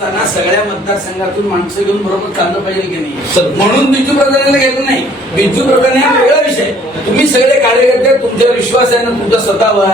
त्यांना सगळ्या मतदारसंघातून माणसं घेऊन बरोबर चाललं पाहिजे की नाही? म्हणून बिजू प्रधानाला गेलं नाही. बिजू प्रधान हा वेगळा विषय. तुम्ही सगळे कार्यकर्ते तुमच्यावर विश्वास आहे ना तुमच्या स्वतःवर.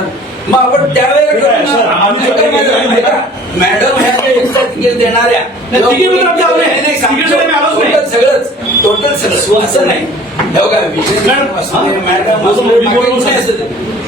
मग आपण त्यावेळेला. मॅडम ह्या तिकीट देणाऱ्या. सगळंच. टोटल सगळं. असं नाही. हो मॅडम, हा?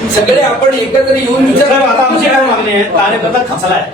सगळे आपण एकत्र येऊन विचार आमची काय मागणी आहे? कार्यकर्ता खचलाय.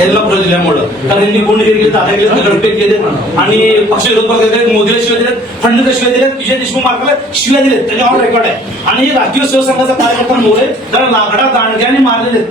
यांना पुढे दिल्यामुळं. कारण यांनी गुंडगिरी गेले दगडफेक केले आणि पक्ष विरोध पक्ष दिले मोदीला शिवाय दिलेत फडणवीसला शिवाय दिलेत विजय देशमुख मार्गाला शिवाय दिलेत. त्याच्यावर रेकॉर्ड आहे. आणि राष्ट्रीय शिवसंघाचा कार्यकर्ता मोरे त्याला लाकडा दांडग्याने मारलेले.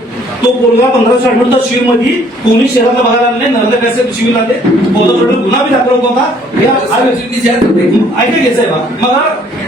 तो पोरगा पंधराशे आठवड्यात शिवीरमध्ये पुणे शहरातला बघायला आले पॅसेज शिवीर आले. बौद्ध गुन्हा बी दाखल होता. ऐका घ्यायचंय बा मग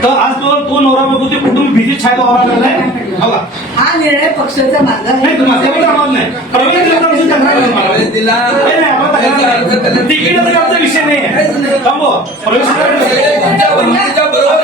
तर आज तो तो नवरा बायको ते कुटुंब भीती छाया वावरा लागलाय? बघा. हा निर्णय पक्षाचा माझा नाही आम्हाला नाही प्रवेश दिला तर आमची तक्रार नाही मला. प्रवेश दिला. नाही, नाही, आम्हाला तक्रार नाही. तिकीट तरी आमचा विषय नाही.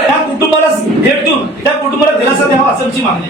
त्या कुटुंबाला भेट देऊन त्या कुटुंबाला दिलासा द्यावा असं आमची मागणी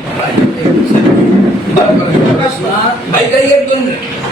काही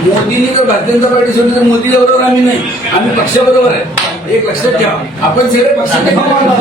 मोदींनी जर भारतीय जनता पार्टी सोडली तर मोदी बरोबर आम्ही नाही आम्ही पक्षाबरोबर आहे एक लक्षात ठेवा आपण सगळे पक्षाचे प्रभागात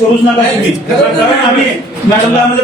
करूच नका मॅडमला आम्हाला.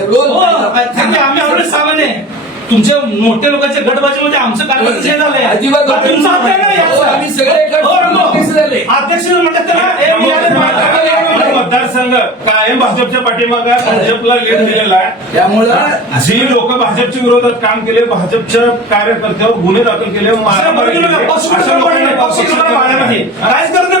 रोज हो, म्हणजे आम्ही सामान्य आहे. तुमच्या मोठ्या लोकांच्या गटबाजीमध्ये आमचं कार्यक्रम जे झालंय. अजिबात होत तुमचं नाही. हक्क आहे ना याचा? हो, आम्ही सगळे गट हो, रंगो. अध्यक्ष झाले. अध्यक्ष म्हणतात त्याला, ए, मी आले, आपला मतदारसंघ कायम भाजपच्या पाठीमागे भाजपला लीड दिलेला आहे. त्यामुळं जी लोक भाजपच्या विरोधात काम केले भाजपच्या कार्यकर्त्यावर गुन्हे दाखल केले मारामारी नका. पक्ष अशा लोकांना पक्ष नाही. राजकारण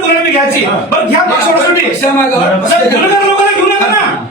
कोणाला बी घ्यायची. बरं घ्या पक्षामागं. गुन्हेगार लोकांना घेऊ नका ना.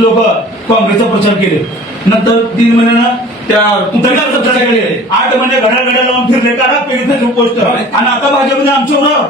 लोक काँग्रेसचा प्रचार केले? नंतर तीन महिन्यानं त्या दंडाचा प्रचार केले. आठ महिने घड्या घड्या लावून फिरले. का पेगीचे पोस्ट आणि आता भाजपने आमच्यावर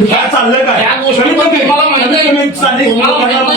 काय चाललंय काय? या गोष्टी पण तुम्हाला माहिती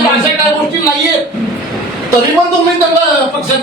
अशा काही गोष्टी नाहीयेत. तरी पण तुम्ही त्यांना पक्षात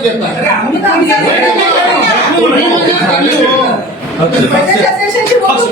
तुम्ही म्हणजे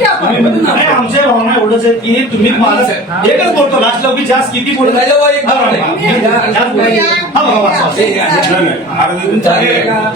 आपण? नाही, आमच्या भावना एवढंच आहे की तुम्ही मला एकच बोलतो लास्ट की जास्त किती बोलतो आहे.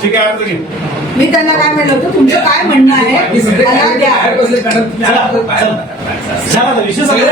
ठीक आहे. मी त्यांना काय म्हणलं होतं तुमचं काय म्हणणं आहे? सगळे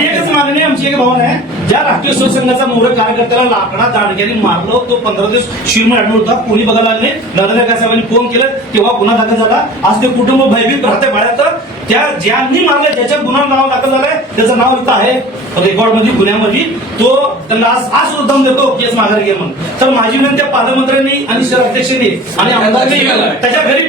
आमची एकच मागणी आमची एक भावना आहे. ज्या राष्ट्रीय शिवसंघाचा मोर कार्यकर्त्याला लाकडा दांडग्याने मारलो तो पंधरा दिवस शिरमय अडवून होता कोणी बघायला आले काय साहेबांनी फोन केला तेव्हा गुन्हा दाखल झाला. आज ते कुटुंब भयभीत राहते बाळ्यात त्या ज्यांनी मारले ज्याच्या गुन्हा नाव दाखल झालाय त्याचं नाव इथं आहे. रेकॉर्डमध्ये गुन्ह्यामध्ये तो त्यांना आज आज सुद्धा दम देतो केस माघारी घे म्हणून. तर माझी विनंती पालकमंत्र्यांनी आणि शहर अध्यक्षांनी आणि आमदारांनी त्याच्या घरी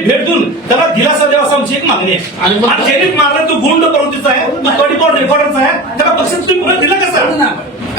भेट देऊन त्याला दिलासा द्यावा असं आमची एक मागणी आहे. आणि मारला तो गुंड प्रवृत्तीचा आहे तो कॉर्ड रेकॉर्डरचा आहे त्याला पक्षात तुम्ही पुढे दिला कसा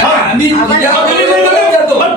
आम्ही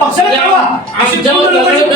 पक्षाला कळवा. अशी लोकांची-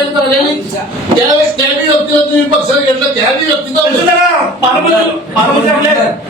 व्यक्तीला तुम्ही पक्षात घेतलं. व्यक्तीचा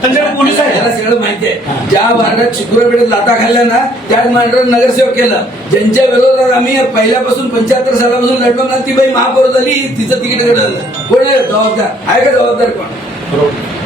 त्यांच्याकडे पोलीस त्याला आहे सगळं माहिती आहे. ज्या मार्गात चिकुरापेठेत लाता खाल्ल्या ना त्याच मार्गात नगरसेवक केलं. ज्यांच्या विरोधात आम्ही पहिल्यापासून पंच्याहत्तर सालापासून लढलो ना ती बाई महापौर झाली तिचं तिकीट घडलं कोण आहे? जबाबदार. आहे का जबाबदार कोण?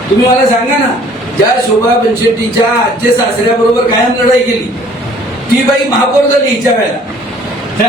तुम्ही मला सांगा ना ज्या शोभा बनशेट्टीच्या आजचे सासऱ्याबरोबर कायम लढाई केली ती बाई महापौर झाली हिच्या वेळेला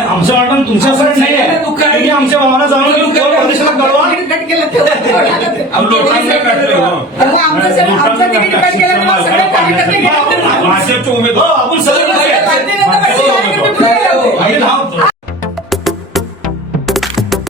आमचं वाटण तुमच्यासाठी नाही आहे दुःख आहे. तुम्ही आमच्या भावना जाणून घेऊन कोण प्रदेशाला कळवा तिकीट कट केलं तेव्हा लोकांना काय कळलं? अहो, आमचं सगळं- आमचं तिकीट कट केलं तेव्हा सगळे कार्यकर्ते गेले होते ना. भाजपचे हो उमेदवार आपण सगळे